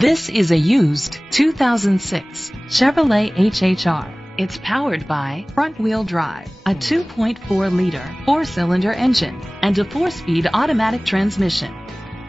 This is a used 2006 Chevrolet HHR. It's powered by front-wheel drive, a 2.4-liter four-cylinder engine, and a four-speed automatic transmission.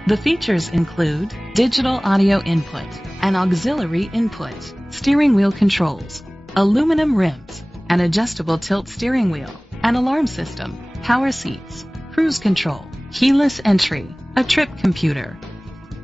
The features include digital audio input, an auxiliary input, steering wheel controls, aluminum rims, an adjustable tilt steering wheel, an alarm system, power seats, cruise control, keyless entry, a trip computer.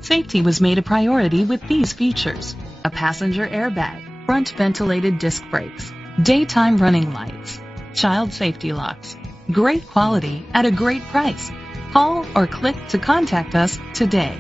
Safety was made a priority with these features. A passenger airbag, front ventilated disc brakes, daytime running lights, child safety locks. Great quality at a great price. Call or click to contact us today.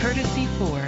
Courtesy Ford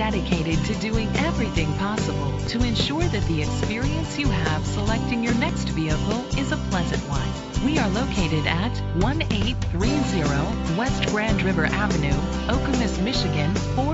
dedicated to doing everything possible to ensure that the experience you have selecting your next vehicle is a pleasant one. We are located at 1830 West Grand River Avenue, Okemos, Michigan 48864.